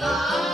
Santa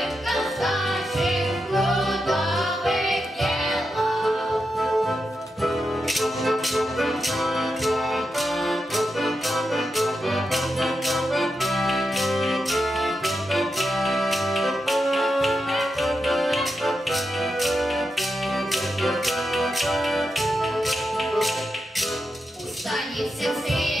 Станет сердце